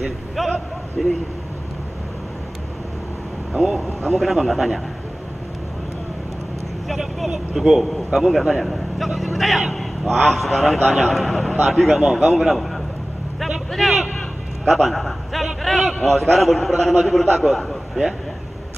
Sini. Sini. Kamu kamu kenapa nggak tanya? Cukup. Kamu nggak tanya? Wah, sekarang tanya. Tadi nggak mau. Kamu kenapa? Kapan? Oh, sekarang baru pertanyaan maju baru takut. Ya.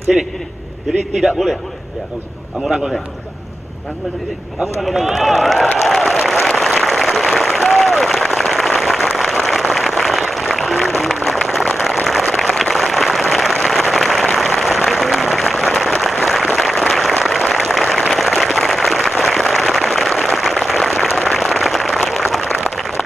Sini. Jadi tidak boleh. Ya, kamu kamu rangkul saya. Rangkul saya. Kamu rangkul saya.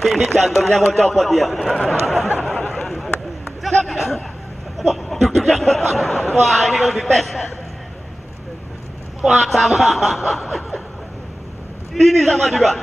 Ini jantungnya mau copot dia. Wah, ini kalau dites. Wah, sama. Ini sama juga.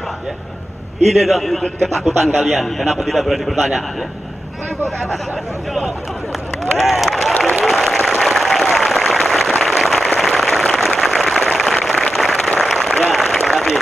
Ini adalah wujud ketakutan kalian. Kenapa tidak berani bertanya? Ya. Terima kasih.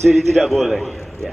Jadi tidak boleh. Ya.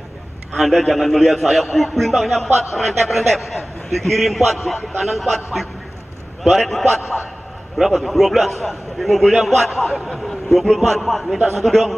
Anda jangan melihat saya, uh, bintangnya empat, rentep-rentep. Di kiri empat, di kanan empat, di baret empat. Berapa tuh? 12. Di mobilnya empat. 24. Minta satu dong.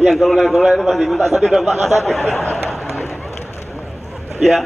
Yang kalau kalau itu pasti minta satu dong Pak Kasat. ya.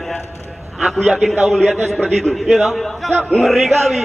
Aku yakin kau lihatnya seperti itu. You know? Ngeri kali.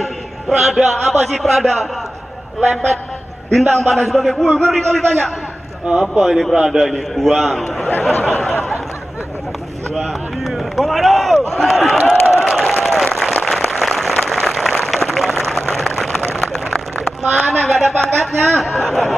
Prada, apa sih Prada? Lempet bintang panas sebagai, wah ngeri kali tanya. Apa ini Prada ini? Buang. Buang. Komando! Mana nggak ada pangkatnya?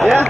Ya.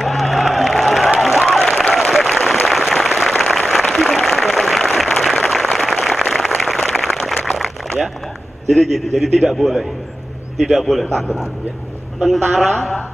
Ya. Jadi gitu. Jadi tidak boleh. Tidak boleh takut. Ya. Tentara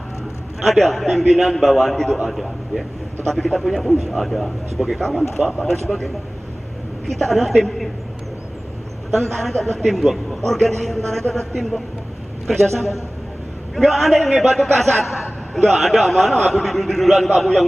ada pimpinan bawahan itu ada. Ya. Tetapi kita punya fungsi ada sebagai kawan, bapak dan sebagainya. Kita adalah tim. Tentara itu adalah tim, Bang. Organisasi tentara itu adalah tim, Bang. Kerjasama. Nggak ada yang hebat tuh kasat. Nggak ada mana aku tidur-tiduran kamu yang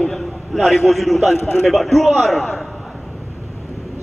nari di hutan menembak duar.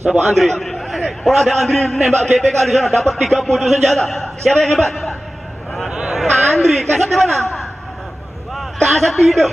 Siapa Andri? Kalau ada Andri nembak GPK di sana dapat 30 senjata. Siapa yang hebat? Andri. Kasat di mana? Kasat tidur.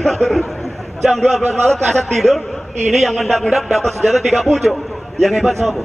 Jam 12 malam kasat tidur. Ini yang ngendap-ngendap dapat senjata 3 pucuk. Yang hebat siapa?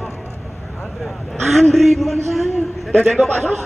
Andri bukan saya. Dan Jengko Pak Sos?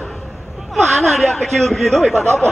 Mana dia kecil begitu, hebat apa?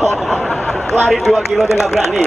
Lari 2 kilo dia nggak berani.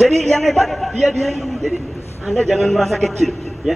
Jadi yang hebat dia dia ini. Jadi Anda jangan merasa kecil, ya.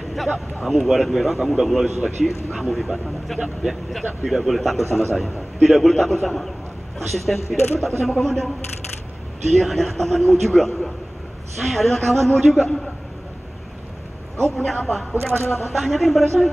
Kamu barat merah, kamu udah mulai seleksi, kamu hebat. Ya, tidak boleh takut sama saya. Tidak boleh takut sama asisten, tidak boleh takut sama komandan. Dia adalah temanmu juga. Saya adalah kawanmu juga. Kau punya apa? Punya masalah apa? Tanyakan pada saya.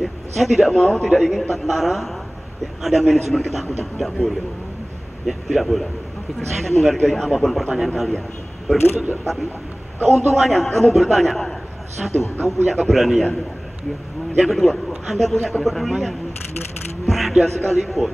Ya, saya tidak mau, tidak ingin tentara ya, ada manajemen ketakutan. Tidak boleh. Ya, tidak boleh. Saya akan menghargai apa pun pertanyaan kalian. Bermutu, tapi keuntungannya kamu bertanya. Satu, kamu punya keberanian. Yang kedua, Anda punya kepedulian. Perada sekalipun.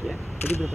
Ya.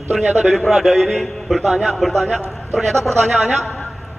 Ternyata dari perada ini bertanya, bertanya, ternyata pertanyaannya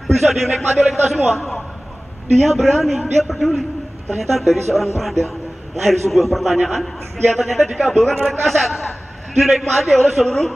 bisa dinikmati oleh kita semua. Dia berani, dia peduli. Ternyata dari seorang perada lahir sebuah pertanyaan yang ternyata dikabulkan oleh kasat. Dinikmati oleh seluruh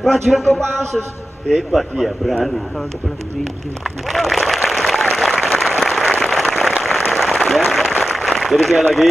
prajurit Kopassus. Hebat dia, berani. Ya. Jadi sekali lagi,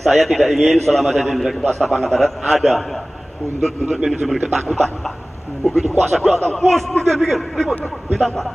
saya tidak ingin selama jadi Direktur Astana Darat ada buntut-buntut manajemen ketakutan. Begitu kuasa datang, bos, bikin, bikin, ribut, bintang pak,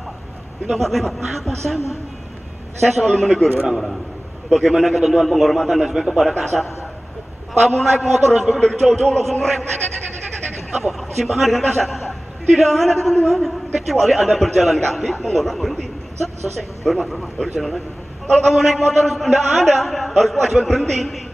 bintang pak lewat, apa sama? Saya selalu menegur orang-orang. Bagaimana ketentuan penghormatan dan sebagainya kepada kasat. Kamu naik motor dan sebagainya dari jauh-jauh langsung ngerem. Apa? Simpangan dengan kasat. Tidak ada ketentuannya. Kecuali Anda berjalan kaki, menghormat, berhenti. Set, selesai. Hormat, baru jalan lagi. Kalau kamu naik motor, tidak ada. Harus kewajiban berhenti.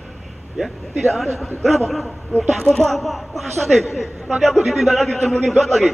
Ya, tidak ada. Kenapa? Lu takut pak? Kasat deh. Nanti aku ditindak lagi, cemplungin got lagi.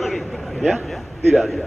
Ya, tidak, tidak.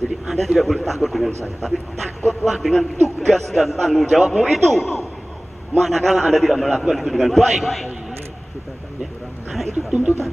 Jadi Anda tidak boleh takut dengan saya, tapi takutlah dengan tugas dan tanggung jawabmu itu. Manakala Anda tidak melakukan itu dengan baik. Ya, karena itu tuntutan.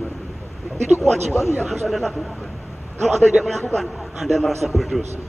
Itu kewajiban yang harus Anda lakukan. Kalau Anda tidak melakukan, Anda merasa berdosa.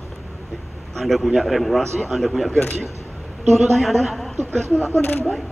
Anda punya remunerasi, Anda punya gaji, tuntutannya adalah tugasmu lakukan dengan baik.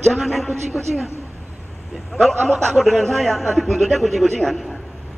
Jangan main kucing-kucingan. Ya. Kalau kamu takut dengan saya, nanti buntutnya kucing-kucingan.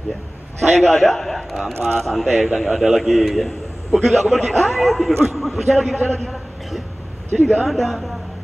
Ya. Saya nggak ada, sama santai, udah nggak ada lagi. Ya. Begitu aku pergi, ah uh, kerja lagi, kerja lagi. Ya. Jadi nggak ada.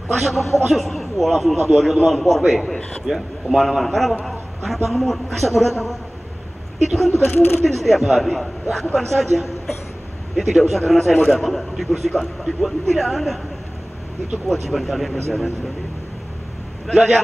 Kasat mau kasus, wah langsung satu hari satu malam korpe, ya ke mana-mana. Karena apa? Karena bangun kasat mau datang. Itu kan tugasmu rutin setiap hari. Lakukan saja. Ini tidak usah karena saya mau datang, dibersihkan, dibuat. Tidak ada. Itu kewajiban kalian kesehatan Jelas ya?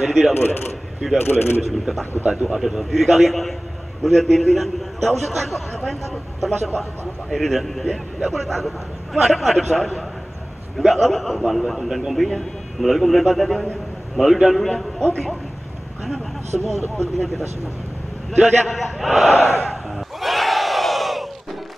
Jadi tidak boleh. Tidak boleh manajemen ketakutan itu ada dalam diri kalian. Melihat pimpinan, tidak usah takut. Ngapain takut? Termasuk Pak, Pak Eridan. Ya, tidak boleh takut. Ngadep-ngadep saja. Enggak lah, melalui kemudian kompinya, melalui kemudian patentnya, melalui danunya. Oke. Karena apa? Semua untuk kepentingan kita semua. Jelas ya?